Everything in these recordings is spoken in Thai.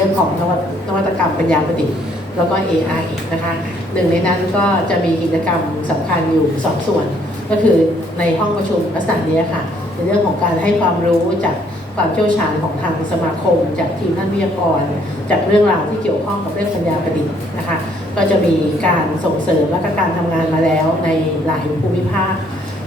รื่องของนวัตนวัตกรรมปัญญาประดิษฐ์แล้วก็ AI นะคะหนึ่งในนั้นก็จะมีกิจกรรมสำคัญอยู่สองส่วน ก็คือในห้องประชุมลักษณะนี้ค่ะ ในเรื่องของการให้ความรู้จากความเชี่ยวชาญของทางสมาคม จากทีมท่านวิทยากร จากเรื่องราวที่เกี่ยวข้องกับเรื่องปัญญาประดิษฐ์นะคะ ก็จะมีการส่งเสริมและก็การทำงานมาแล้วในหลายภูมิภาค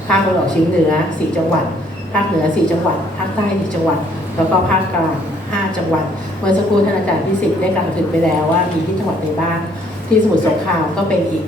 ภาคตะวันออกเฉียงเหนือ 4 จังหวัด ภาคเหนือ 4 จังหวัด ภาคใต้ 4 จังหวัด แล้วก็ภาคกลาง 5 จังหวัด เมื่อสักครู่ท่านอาจารย์พิสิทธิ์ได้กล่าวถึงไปแล้วว่ามีที่จังหวัดไหนบ้าง ที่สมุทรสงครามก็เป็นอีก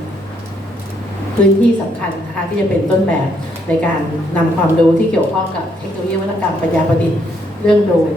พื้นที่สำคัญนะคะที่จะเป็นต้นแบบในการนำความรู้ที่เกี่ยวข้องกับเทคโนโลยีวัตกรรมปัญญาประดิษฐ์เรื่องโดรน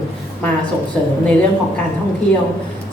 มาส่งเสริมในเรื่องของการท่องเที่ยว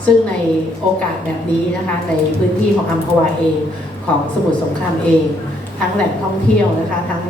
ซึ่งในโอกาสแบบนี้นะคะในพื้นที่ของอัมพวาเองของสมุทรสงครามเอง ทั้งแหล่งท่องเที่ยวนะคะทั้ง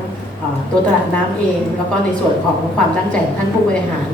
ตัวตลาดน้ำเอง แล้วก็ในส่วนของความตั้งใจของท่านผู้บริหาร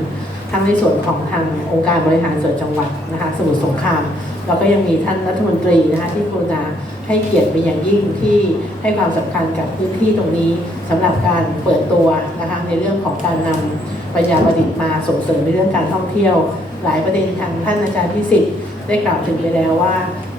ทั้งในส่วนของทางองค์การบริหารส่วนจังหวัดนะคะสมุทรสงครามแล้วก็ยังมีท่านรัฐมนตรีนะคะที่กรุณาให้เกียรติเป็นอย่างยิ่งที่ให้ความสำคัญกับพื้นที่ตรงนี้สำหรับการเปิดตัวนะคะในเรื่องของการนำปัญญาประดิษฐ์มาส่งเสริมในเรื่องการท่องเที่ยว หลายประเด็นทางท่านอาจารย์พิสิทธิ์ได้กล่าวถึงไปแล้วว่า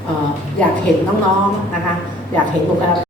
อออยากเห็นน้องๆนะคะอยากเห็นบุคลากร